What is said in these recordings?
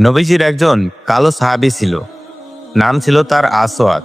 নবীজির একজন কালো সাহাবি ছিল। নাম ছিল তার আসওয়াদ।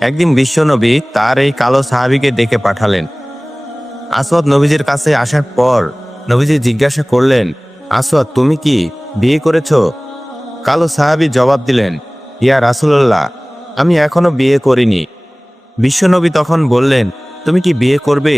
একদিন বিশ্বনবী তার এই কালো সাহাবিকে ডেকে পাঠালেন। আসওয়াদ নবীজির কাছে আসার পর নবীজি জিজ্ঞাসা করলেন, আসওয়াদ, তুমি কি বিয়ে করেছ? কালো সাহাবি জবাব দিলেন, ইয়া রাসুল্লাহ আমি এখনও বিয়ে করিনি। বিশ্বনবী তখন বললেন, তুমি কি বিয়ে করবে?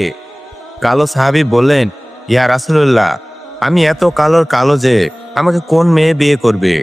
কালো সাহাবি বললেন, ইয়া রাসুল্লাহ আমি এত কালোর কালো যে আমাকে কোন মেয়ে বিয়ে করবে?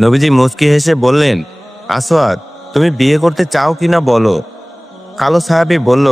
নবীজি মুচকি হেসে বললেন, আসওয়াদ, তুমি বিয়ে করতে চাও কিনা বলো। কালো সাহাবি বলল,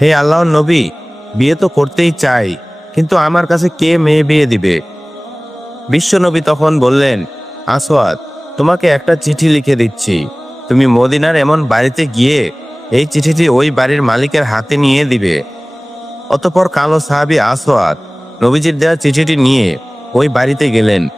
হে আল্লাহর নবী, বিয়ে তো করতেই চাই, কিন্তু আমার কাছে কে মেয়ে বিয়ে দিবে? বিশ্বনবী তখন বললেন, আসওয়াদ, তোমাকে একটা চিঠি লিখে দিচ্ছি। তুমি মদিনার এমন বাড়িতে গিয়ে এই চিঠিটি ওই বাড়ির মালিকের হাতে নিয়ে দিবে। অতপর কালো সাহাবি আসওয়াদ, নবীজির দেওয়া চিঠিটি নিয়ে ওই বাড়িতে গেলেন।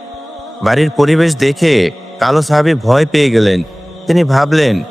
বাড়ির পরিবেশ দেখে কালো সাহাবি ভয় পেয়ে গেলেন। তিনি ভাবলেন,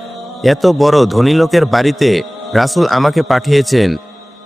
এত বড় ধনী লোকের বাড়িতে রাসূল আমাকে পাঠিয়েছেন।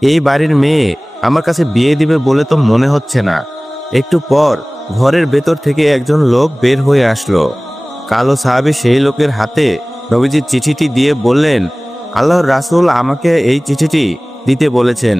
এই বাড়ির মেয়ে আমার কাছে বিয়ে দিবে বলে তো মনে হচ্ছে না। একটু পর ঘরের ভেতর থেকে একজন লোক বের হয়ে আসলো। কালো সাহাবি সেই লোকের হাতে নবীজির চিঠিটি দিয়ে বললেন, আল্লাহর রাসূল আমাকে এই চিঠিটি দিতে বলেছেন।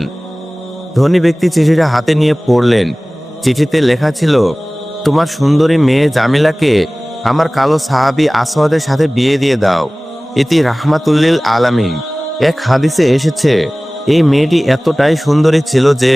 ধনী ব্যক্তি চিঠিটা হাতে নিয়ে পড়লেন। চিঠিতে লেখা ছিল, তোমার সুন্দরী মেয়ে জামিলাকে আমার কালো সাহাবি আসওয়াদের সাথে বিয়ে দিয়ে দাও। এটি রাহমাতুল্লিল আলামিন। এক হাদিসে এসেছে, এই মেয়েটি এতটাই সুন্দরী ছিল যে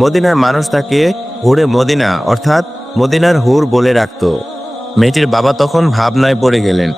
মদিনার মানুষ তাকে হুড়ে মদিনা, অর্থাৎ মদিনার হুর বলে রাখত। মেয়েটির বাবা তখন ভাবনায় পড়ে গেলেন।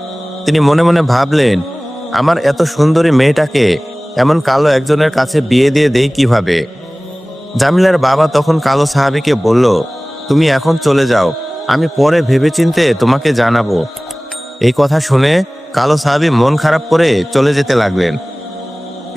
তিনি মনে মনে ভাবলেন, আমার এত সুন্দরী মেয়েটাকে এমন কালো একজনের কাছে বিয়ে দিয়ে দেই কীভাবে? জামিলার বাবা তখন কালো সাহাবিকে বলল, তুমি এখন চলে যাও, আমি পরে ভেবেচিন্তে তোমাকে জানাব। এই কথা শুনে কালো সাহাবি মন খারাপ করে চলে যেতে লাগলেন।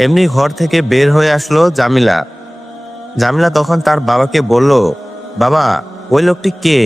এমনি ঘর থেকে বের হয়ে আসলো জামিলা। জামিলা তখন তার বাবাকে বলল, বাবা, ওই লোকটি কে?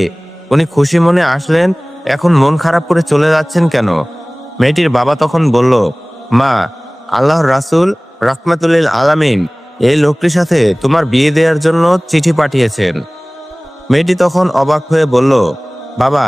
উনি খুশি মনে আসলেন, এখন মন খারাপ করে চলে যাচ্ছেন কেন? মেয়েটির বাবা তখন বলল, মা, আল্লাহর রাসুল রাহমাতুল্লিল আলামিন এই লোকটির সাথে তোমার বিয়ে দেওয়ার জন্য চিঠি পাঠিয়েছেন। মেয়েটি তখন অবাক হয়ে বলল, বাবা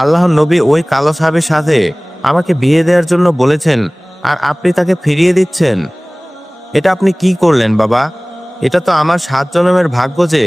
আল্লাহ নবী ওই কালো সাহেবের সাথে আমাকে বিয়ে দেওয়ার জন্য বলেছেন আর আপনি তাকে ফিরিয়ে দিচ্ছেন। এটা আপনি কি করলেন, বাবা? এটা তো আমার সাত জন্মের ভাগ্য যে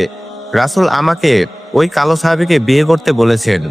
রাসুল আমাকে ওই কালো সাহেবকে বিয়ে করতে বলেছেন।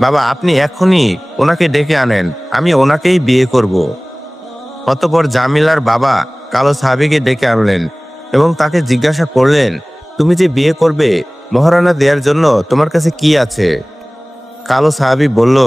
বাবা, আপনি এখনই ওনাকে ডেকে আনেন, আমি ওনাকেই বিয়ে করব। অতপর জামিলার বাবা কালো সাহাবিকে ডেকে আনলেন। এবং তাকে জিজ্ঞাসা করলেন, তুমি যে বিয়ে করবে, মহারানা দেওয়ার জন্য তোমার কাছে কি আছে? কালো সাহাবি বলল,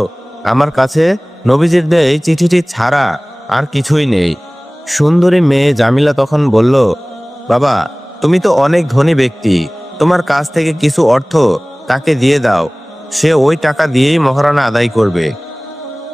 আমার কাছে নবীজির দেয়া এই চিঠিটি ছাড়া আর কিছুই নেই। সুন্দরী মেয়ে জামিলা তখন বলল, বাবা, তুমি তো অনেক ধনী ব্যক্তি, তোমার কাছ থেকে কিছু অর্থ তাকে দিয়ে দাও, সে ওই টাকা দিয়েই মহারানা আদায় করবে।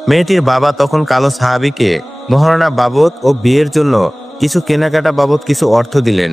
মেয়েটির বাবা তখন কালো সাহাবিকে মহারানা বাবদ ও বিয়ের জন্য কিছু কেনাকাটা বাবদ কিছু অর্থ দিলেন।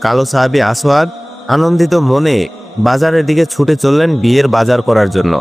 কালো সাহাবি আসওয়াদ আনন্দিত মনে বাজারের দিকে ছুটে চললেন বিয়ের বাজার করার জন্য।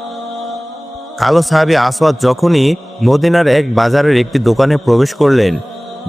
কালো সাহাবি আসওয়াদ যখনই মদিনার এক বাজারের একটি দোকানে প্রবেশ করলেন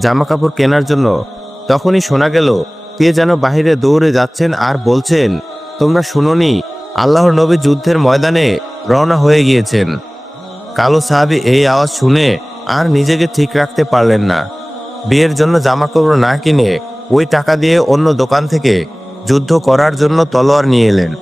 জামা কাপড় কেনার জন্য, তখনই শোনা গেল, কে যেন বাহিরে দৌড়ে যাচ্ছেন আর বলছেন, তোমরা শুনোনি, আল্লাহর নবী যুদ্ধের ময়দানে রওনা হয়ে গিয়েছেন। কালো সাহাবি এই আওয়াজ শুনে আর নিজেকে ঠিক রাখতে পারলেন না। বিয়ের জন্য জামা কাপড় না কিনে ওই টাকা দিয়ে অন্য দোকান থেকে যুদ্ধ করার জন্য তলোয়ার নিয়ে এলেন।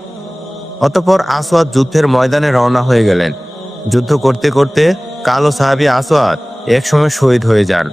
অতপর আসওয়াদ যুদ্ধের ময়দানে রওনা হয়ে গেলেন। যুদ্ধ করতে করতে কালো সাহাবি আসওয়াদ একসময় শহীদ হয়ে যান।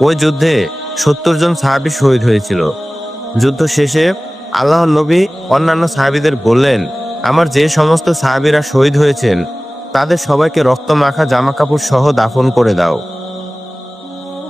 ওই যুদ্ধে সত্তর জন সাহাবি শহীদ হয়েছিল। যুদ্ধ শেষে আল্লাহর নবী অন্যান্য সাহাবিদের বললেন, আমার যে সমস্ত সাহাবিরা শহীদ হয়েছেন, তাদের সবাইকে রক্ত মাখা জামা কাপড় সহ দাফন করে দাও।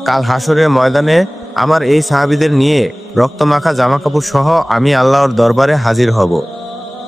কাল হাসরের ময়দানে আমার এই সাহাবিদের নিয়ে রক্তমাখা জামা কাপড় সহ আমি আল্লাহর দরবারে হাজির হব।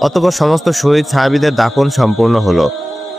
অতপর সমস্ত শহীদ সাহাবিদের দাফন সম্পূর্ণ হলো।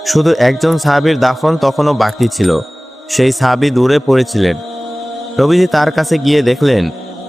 শুধু একজন সাহাবির দাফন তখনও বাকি ছিল। সেই সাহাবি দূরে পড়েছিলেন। রবিজি তার কাছে গিয়ে দেখলেন,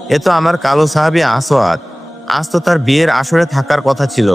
এ তো আমার কালো সাহাবি আসোয়াদ আজ তো তার বিয়ের আসরে থাকার কথা ছিল।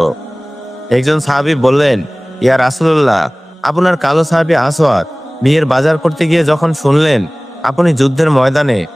একজন সাহাবি বললেন, ইয়া রাসুল্লাহ আপনার কালো সাহাবি আসোয়াদ বিয়ের বাজার করতে গিয়ে যখন শুনলেন আপনি যুদ্ধের ময়দানে,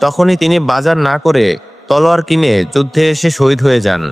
তখনই তিনি বাজার না করে তলোয়ার কিনে যুদ্ধে এসে শহীদ হয়ে যান।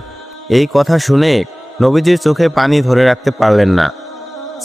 এই কথা শুনে নবীজির চোখে পানি ধরে রাখতে পারলেন না।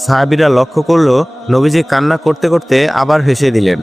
সাহাবিরা লক্ষ্য করল, নবীজি কান্না করতে করতে আবার হেসে দিলেন।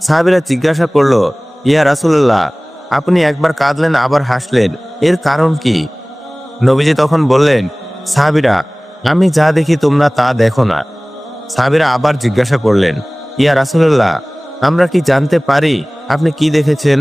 সাহাবিরা জিজ্ঞাসা করল, ইয়া রাসুল্লাহ আপনি একবার কাঁদলেন, আবার হাসলেন, এর কারণ কি? নবীজি তখন বললেন, সাহাবিরা, আমি যা দেখি তোমরা তা দেখো না। সাহাবিরা আবার জিজ্ঞাসা করলেন, ইয়া রাসুল্লাহ আমরা কি জানতে পারি? আপনি কি দেখেছেন?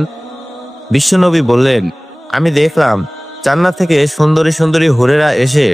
বিশ্বনবী বললেন, আমি দেখলাম, জান্নাত থেকে সুন্দরী সুন্দরী হুরেরা এসে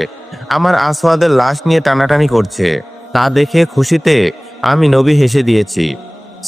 আমার আসওয়াদের লাশ নিয়ে টানাটানি করছে। তা দেখে খুশিতে আমি নবী হেসে দিয়েছি।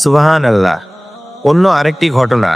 সুবাহান আল্লাহ অন্য আরেকটি ঘটনা।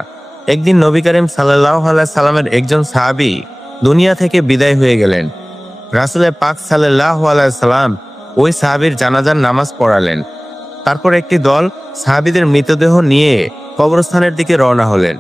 একদিন নবী করিম সাল্লাহ সাল্লামের একজন সাহাবি দুনিয়া থেকে বিদায় হয়ে গেলেন। রাসুলের পাক সাল্লাহ সাল্লাম ওই সাহাবির জানাজার নামাজ পড়ালেন। তারপর একটি দল সাহাবিদের মৃতদেহ নিয়ে কবরস্থানের দিকে রওনা হলেন।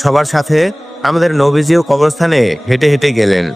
সবার সাথে আমাদের নবীজিও কবরস্থানে হেঁটে হেঁটে গেলেন।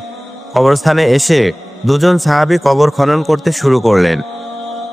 কবরস্থানে এসে দুজন সাহাবি কবর খনন করতে শুরু করলেন।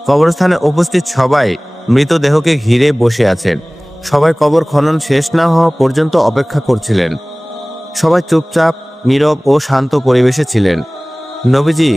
কবরস্থানে উপস্থিত সবাই মৃতদেহকে ঘিরে বসে আছেন। সবাই কবর খনন শেষ না হওয়া পর্যন্ত অপেক্ষা করছিলেন। সবাই চুপচাপ, নীরব ও শান্ত পরিবেশে ছিলেন। নবীজি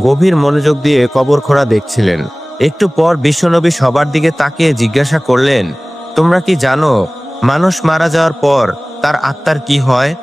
গভীর মনোযোগ দিয়ে কবর খোঁড়া দেখছিলেন। একটু পর বিশ্বনবী সবার দিকে তাকিয়ে জিজ্ঞাসা করলেন, তোমরা কি জানো, মানুষ মারা যাওয়ার পর তার আত্মার কি হয়?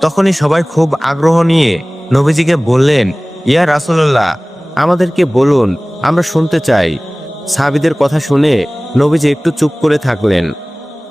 তখনই সবাই খুব আগ্রহ নিয়ে নবীজিকে বললেন, ইয়া রাসূলুল্লাহ, আমাদেরকে বলুন, আমরা শুনতে চাই। সাহাবিদের কথা শুনে নবীজি একটু চুপ করে থাকলেন।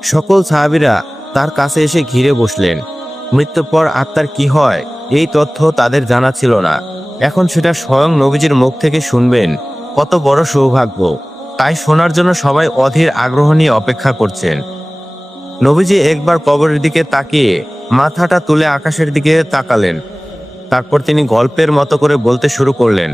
সকল সাহাবিরা তার কাছে এসে ঘিরে বসলেন। মৃত্যুর পর আত্মার কি হয়, এই তথ্য তাদের জানা ছিল না। এখন সেটা স্বয়ং নবীজির মুখ থেকে শুনবেন। কত বড় সৌভাগ্য। তাই শোনার জন্য সবাই অধীর আগ্রহ নিয়ে অপেক্ষা করছেন। নবীজি একবার কবরের দিকে তাকিয়ে মাথাটা তুলে আকাশের দিকে তাকালেন। তারপর তিনি গল্পের মতো করে বলতে শুরু করলেন।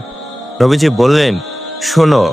নবীজি বললেন, শোনো,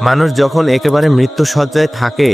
মানুষ যখন একেবারে মৃত্যু সজ্জায় থাকে,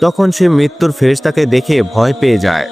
তখন সে মৃত্যুর ফেরেশতাকে দেখে ভয় পেয়ে যায়।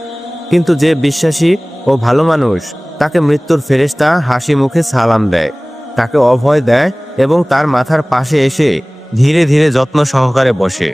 কিন্তু যে বিশ্বাসী ও ভালো মানুষ তাকে মৃত্যুর ফেরেশতা হাসি মুখে সালাম দেয়, তাকে অভয় দেয় এবং তার মাথার পাশে এসে ধীরে ধীরে যত্ন সহকারে বসে।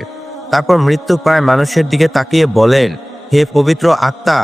তারপর মৃত্যু প্রায় মানুষের দিকে তাকিয়ে বলেন, হে পবিত্র আত্মা,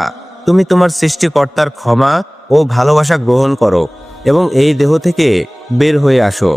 তুমি তোমার সৃষ্টিকর্তার ক্ষমা ও ভালোবাসা গ্রহণ করো এবং এই দেহ থেকে বের হয়ে আসো।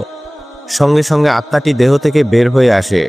সঙ্গে সঙ্গে আত্মাটি দেহ থেকে বের হয়ে আসে।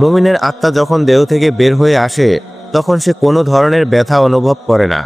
মমিনের আত্মা যখন দেহ থেকে বের হয়ে আসে, তখন সে কোনো ধরনের ব্যথা অনুভব করে না।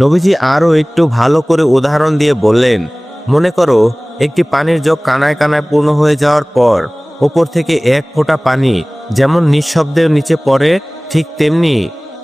নবীজি আরও একটু ভালো করে উদাহরণ দিয়ে বললেন, মনে করো একটি পানির জগ কানায় কানায় পূর্ণ হয়ে যাওয়ার পর, ওপর থেকে এক ফোঁটা পানি যেমন নিঃশব্দে নিচে পড়ে, ঠিক তেমনি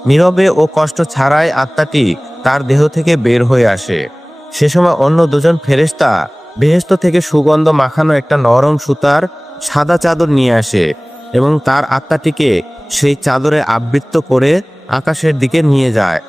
নীরবে ও কষ্ট ছাড়াই আত্মাটি তার দেহ থেকে বের হয়ে আসে। সে সময় অন্য দুজন ফেরেশতা বেহেস্ত থেকে সুগন্ধ মাখানো একটা নরম সুতার সাদা চাদর নিয়ে আসে এবং তার আত্মাটিকে সেই চাদরে আবৃত্ত করে আকাশের দিকে নিয়ে যায়।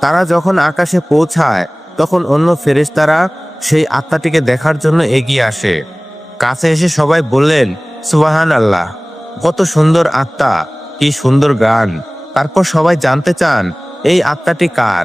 তারা যখন আকাশে পৌঁছায়, তখন অন্য ফেরেশতারা সেই আত্মাটিকে দেখার জন্য এগিয়ে আসে। কাছে এসে সবাই বললেন সুবাহান আল্লাহ কত সুন্দর আত্মা, কি সুন্দর গান। তারপর সবাই জানতে চান, এই আত্মাটি কার?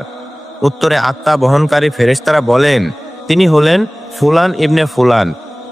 উত্তরে আত্মা বহনকারী ফেরেশতারা বলেন, তিনি হলেন ফুলান ইবনে ফুলান।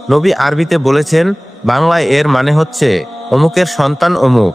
নবী আরবিতে বলেছেন, বাংলায় এর মানে হচ্ছে, অমুকের সন্তান অমুক।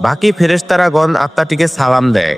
বাকি ফেরেশতারাগণ আত্মাটিকে সালাম দেয়।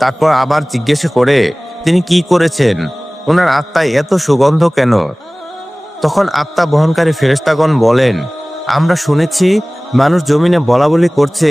তারপর আবার জিজ্ঞেস করে, তিনি কি করেছেন? ওনার আত্মায় এত সুগন্ধ কেন? তখন আত্মা বহনকারী ফেরেশতাগণ বলেন, আমরা শুনেছি মানুষ জমিনে বলা বলি করছে।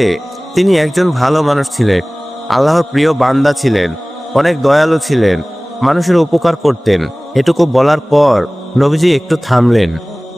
তিনি একজন ভালো মানুষ ছিলেন, আল্লাহর প্রিয় বান্দা ছিলেন, অনেক দয়ালু ছিলেন, মানুষের উপকার করতেন। এটুকু বলার পর নবীজি একটু থামলেন।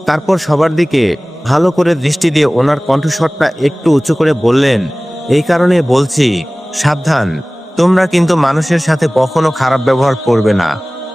তারপর সবার দিকে ভালো করে দৃষ্টি দিয়ে ওনার কণ্ঠস্বরটা একটু উঁচু করে বললেন, এই কারণে বলছি, সাবধান। তোমরা কিন্তু মানুষের সাথে কখনো খারাপ ব্যবহার করবে না।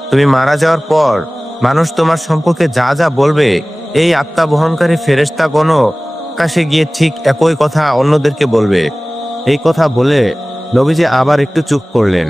তুমি মারা যাওয়ার পর মানুষ তোমার সম্পর্কে যা যা বলবে, এই আত্মা বহনকারী ফেরেস্তাগণও কাছে গিয়ে ঠিক একই কথা অন্যদেরকে বলবে। এই কথা বলে নবীজি আবার একটু চুপ করলেন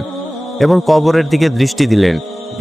এবং কবরের দিকে দৃষ্টি দিলেন।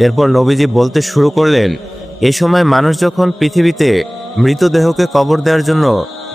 এরপর নবীজি বলতে শুরু করলেন, এ সময় মানুষ যখন পৃথিবীতে মৃতদেহকে কবর দেওয়ার জন্য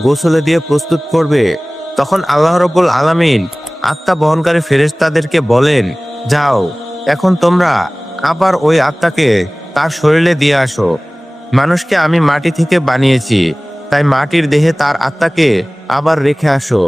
গোসলে দিয়ে প্রস্তুত করবে, তখন আল্লাহ রব্বুল আলামিন আত্মা বহনকারী ফেরেশতাদেরকে বলেন, যাও, এখন তোমরা আবার ওই আত্মাকে তার শরীরে দিয়ে আসো। মানুষকে আমি মাটি থেকে বানিয়েছি, তাই মাটির দেহে তার আত্মাকে আবার রেখে আসো।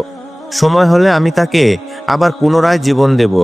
সময় হলে আমি তাকে আবার পুনরায় জীবন দেব।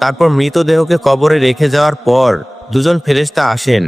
তারপর মৃতদেহকে কবরে রেখে যাওয়ার পর দুজন ফেরেশতা আসেন,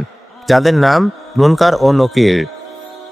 যাদের নাম মুনকার ও নকির।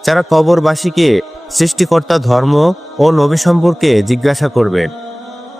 যারা কবরবাসীকে, সৃষ্টিকর্তা ধর্ম ও নবী সম্পর্কে জিজ্ঞাসা করবেন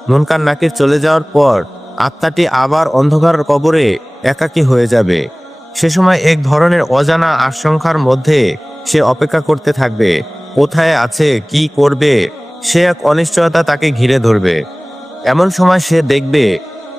মুনকার নাকির চলে যাওয়ার পর আত্মাটি আবার অন্ধকার কবরে একাকী হয়ে যাবে। সে সময় এক ধরনের অজানা আশঙ্কার মধ্যে সে অপেক্ষা করতে থাকবে। কোথায় আছে, কি করবে, সে এক অনিশ্চয়তা তাকে ঘিরে ধরবে। এমন সময় সে দেখবে,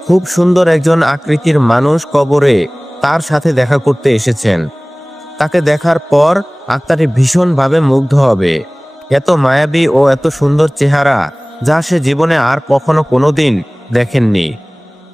খুব সুন্দর একজন আকৃতির মানুষ কবরে তার সাথে দেখা করতে এসেছেন। তাকে দেখার পর আত্মাটি ভীষণভাবে মুগ্ধ হবে। এত মায়াবী ও এত সুন্দর চেহারা যা সে জীবনে আর কখনো কোনোদিন দেখেননি।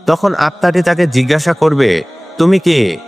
তখন আত্মাটি তাকে জিজ্ঞাসা করবে, তুমি কে?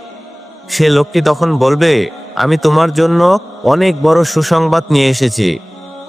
সে লোকটি তখন বলবে, আমি তোমার জন্য অনেক বড় সুসংবাদ নিয়ে এসেছি।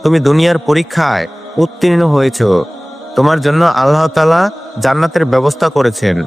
তুমি দুনিয়ার পরীক্ষায় উত্তীর্ণ হয়েছ। তোমার জন্য আল্লাহ তালা জান্নাতের ব্যবস্থা করেছেন।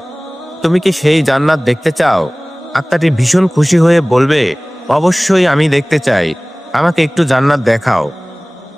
তুমি কি সেই জান্নাত দেখতে চাও? আত্মাটি ভীষণ খুশি হয়ে বলবে, অবশ্যই আমি দেখতে চাই। আমাকে একটু জান্নাত দেখাও।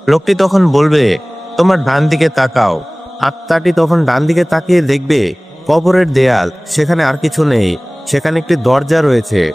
লোকটি তখন বলবে, তোমার ডান দিকে তাকাও। আত্মাটি তখন ডান দিকে তাকিয়ে দেখবে কবরের দেয়াল, সেখানে আর কিছু নেই। সেখানে একটি দরজা রয়েছে।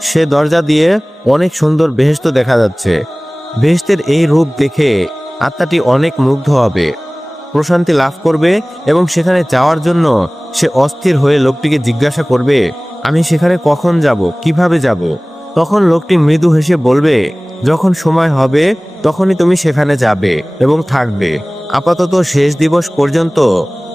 সে দরজা দিয়ে অনেক সুন্দর বেহেস্ত দেখা যাচ্ছে। বেহেস্তের এই রূপ দেখে আত্মাটি অনেক মুগ্ধ হবে। প্রশান্তি লাভ করবে এবং সেখানে যাওয়ার জন্য সে অস্থির হয়ে লোকটিকে জিজ্ঞাসা করবে, আমি সেখানে কখন যাব? কীভাবে যাব? তখন লোকটি মৃদু হেসে বলবে, যখন সময় হবে, তখনই তুমি সেখানে যাবে এবং থাকবে। আপাতত শেষ দিবস পর্যন্ত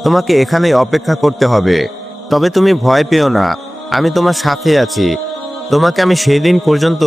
তোমাকে এখানেই অপেক্ষা করতে হবে। তবে তুমি ভয় পেও না, আমি তোমার সাথে আছি। তোমাকে আমি সেই দিন পর্যন্ত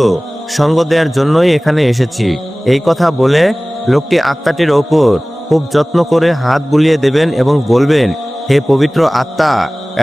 সঙ্গ দেওয়ার জন্যই এখানে এসেছি। এই কথা বলে লোকটি আত্মাটির ওপর খুব যত্ন করে হাত বুলিয়ে দেবেন এবং বলবেন, হে পবিত্র আত্মা,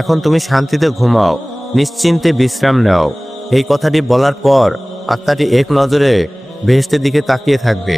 এখন তুমি শান্তিতে ঘুমাও, নিশ্চিন্তে বিশ্রাম নাও। এই কথাটি বলার পর আত্মাটি এক নজরে বেহেস্তের দিকে তাকিয়ে থাকবে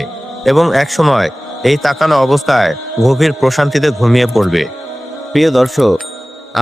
এবং একসময় এই তাকানো অবস্থায় গভীর প্রশান্তিতে ঘুমিয়ে পড়বে। প্রিয় দর্শক,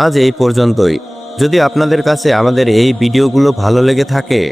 আজ এই পর্যন্তই। যদি আপনাদের কাছে আমাদের এই ভিডিওগুলো ভালো লেগে থাকে,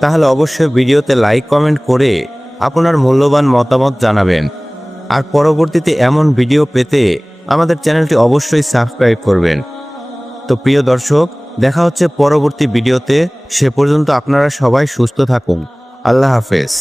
তাহলে অবশ্যই ভিডিওতে লাইক, কমেন্ট করে আপনার মূল্যবান মতামত জানাবেন। আর পরবর্তীতে এমন ভিডিও পেতে আমাদের চ্যানেলটি অবশ্যই সাবস্ক্রাইব করবেন। তো প্রিয় দর্শক, দেখা হচ্ছে পরবর্তী ভিডিওতে। সে পর্যন্ত আপনারা সবাই সুস্থ থাকুন। আল্লাহ হাফেজ।